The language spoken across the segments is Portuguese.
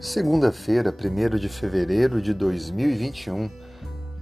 Segunda-feira, 1 de fevereiro de 2021.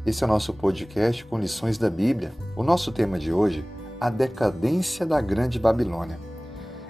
Esse é o nosso podcast com lições da Bíblia. O nosso tema de hoje, a decadência da Grande Babilônia.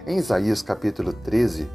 Em Isaías capítulo 13,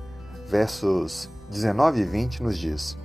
versos 19 e 20 nos diz: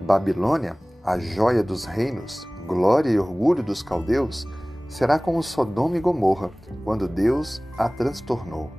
Babilônia, a joia dos reinos, glória e orgulho dos caldeus, será como Sodoma e Gomorra, quando Deus a transtornou.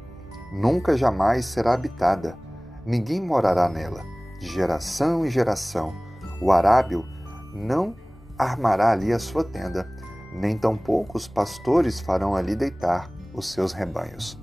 Nunca jamais será habitada, ninguém morará nela de geração em geração. O arábio não armará ali a sua tenda, nem tampouco os pastores farão ali deitar os seus rebanhos.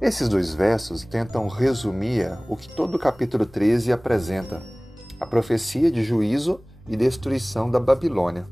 Esses dois versos tentam resumir o que todo o capítulo 13 apresenta: a profecia de juízo e destruição da Babilônia.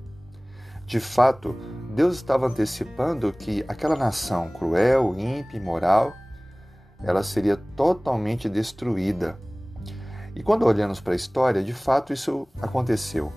De fato, Deus estava antecipando que aquela nação cruel, ímpia e moral, ela seria totalmente destruída e quando olhamos para a história, de fato isso aconteceu.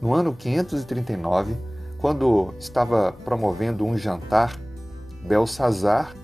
No ano 539, quando estava promovendo um jantar, Belsazar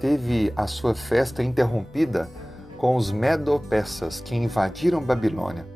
teve a sua festa interrompida com os medo-persas que invadiram Babilônia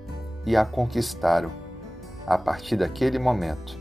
e a conquistaram. A partir daquele momento,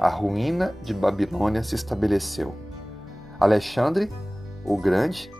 a ruína de Babilônia se estabeleceu. Alexandre, o Grande,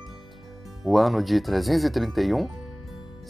o ano de 331,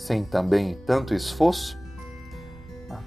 sem também tanto esforço,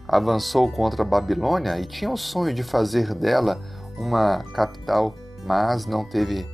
avançou contra a Babilônia e tinha o sonho de fazer dela uma capital, mas não teve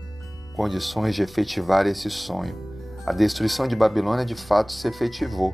condições de efetivar esse sonho. A destruição de Babilônia de fato se efetivou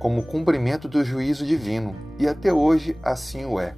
como cumprimento do juízo divino e até hoje assim o é.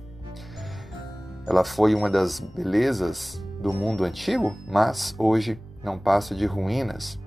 Ela foi uma das belezas do mundo antigo, mas hoje não passa de ruínas.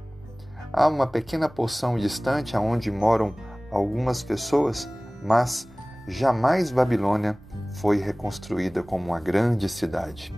Há uma pequena porção distante aonde moram algumas pessoas, mas jamais Babilônia foi reconstruída como uma grande cidade.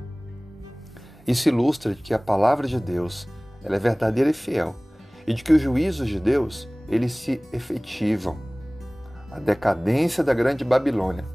Isso ilustra que a palavra de Deus ela é verdadeira e fiel, e de que os juízos de Deus eles se efetivam. A decadência da grande Babilônia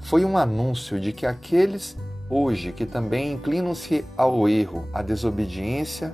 foi um anúncio de que aqueles hoje que também inclinam-se ao erro, à desobediência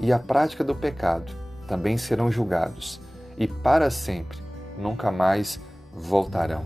e à prática do pecado, também serão julgados e para sempre nunca mais voltarão.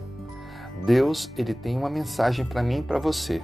Deus, ele tem uma mensagem para mim e para você.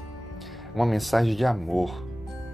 Uma mensagem de amor,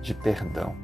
de perdão.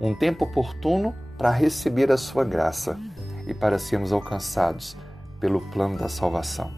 Um tempo oportuno para receber a sua graça e para sermos alcançados pelo plano da salvação.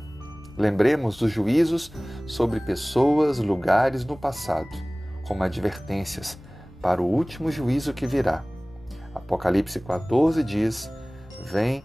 Lembremos dos juízos sobre pessoas, lugares no passado, como advertências para o último juízo que virá Apocalipse 14 diz: Vem,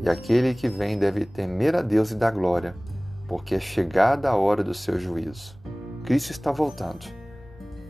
e aquele que vem deve temer a Deus e dar glória, porque é chegada a hora do seu juízo. Cristo está voltando.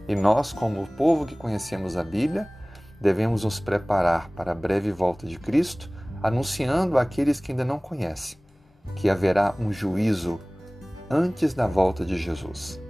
E nós, como o povo que conhecemos a Bíblia, devemos nos preparar para a breve volta de Cristo, anunciando àqueles que ainda não conhecem que haverá um juízo antes da volta de Jesus.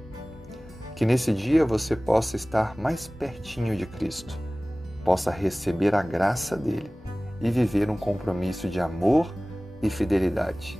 Que nesse dia você possa estar mais pertinho de Cristo possa receber a graça dele e viver um compromisso de amor e fidelidade.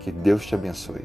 Que Deus te abençoe.